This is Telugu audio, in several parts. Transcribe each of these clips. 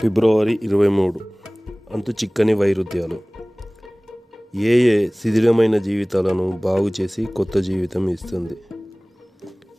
ఫిబ్రవరి ఇరవై మూడు. అంతు చిక్కని వైరుధ్యాలు. ఏ ఏ శిథిలమైన జీవితాలను బాగు చేసి కొత్త జీవితం ఇస్తుంది?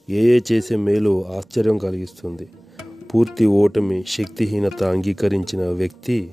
ఏ ఏ చేసే మేలు ఆశ్చర్యం కలిగిస్తుంది? పూర్తి ఓటమి శక్తిహీనత అంగీకరించిన వ్యక్తి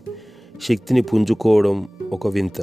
శక్తిని పుంజుకోవడం ఒక వింత.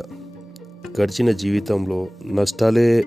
గడిచిన జీవితంలో నష్టాలే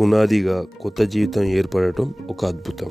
పునాదిగా కొత్త జీవితం ఏర్పడటం ఒక అద్భుతం.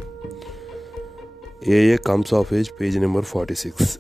AA comes of age page number forty six.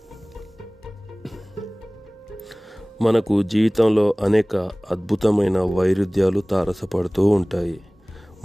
మనకు జీవితంలో అనేక అద్భుతమైన వైరుధ్యాలు తారసపడుతూ ఉంటాయి.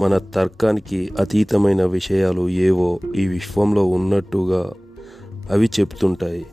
మన తర్కానికి అతీతమైన విషయాలు ఏవో ఈ విశ్వంలో ఉన్నట్టుగా అవి చెప్తుంటాయి.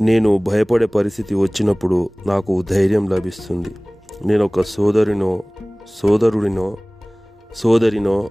నేను భయపడే పరిస్థితి వచ్చినప్పుడు నాకు ధైర్యం లభిస్తుంది. నేను ఒక సోదరినో సోదరుడినో సోదరినో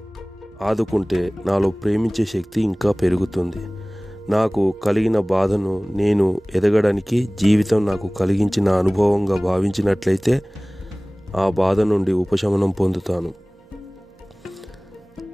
ఆదుకుంటే నాలో ప్రేమించే శక్తి ఇంకా పెరుగుతుంది. నాకు కలిగిన బాధను నేను ఎదగడానికి జీవితం నాకు కలిగించిన అనుభవంగా భావించినట్లయితే ఆ బాధ నుండి ఉపశమనం పొందుతాను.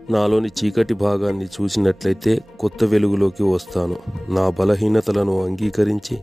నాలోని చీకటి భాగాన్ని చూసినట్లయితే కొత్త వెలుగులోకి వస్తాను. నా బలహీనతలను అంగీకరించి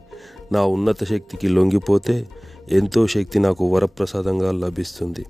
నా ఉన్నత శక్తికి లొంగిపోతే ఎంతో శక్తి నాకు వరప్రసాదంగా లభిస్తుంది.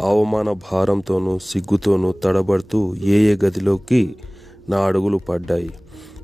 అవమాన భారంతోనూ సిగ్గుతోనూ తడబడుతూ ఏ ఏ గదిలోకి నా అడుగులు పడ్డాయి?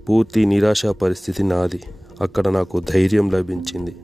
పూర్తి నిరాశ పరిస్థితి నాది. అక్కడ నాకు ధైర్యం లభించింది.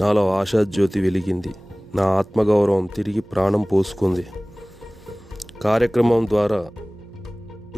నాలో ఆశాజ్యోతి వెలిగింది. నా ఆత్మగౌరవం తిరిగి ప్రాణం పోసుకుంది. కార్యక్రమం ద్వారా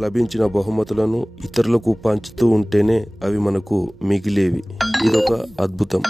లభించిన బహుమతులను ఇతరులకు పంచుతూ ఉంటేనే అవి మనకు మిగిలేవి. ఇదొక అద్భుతం.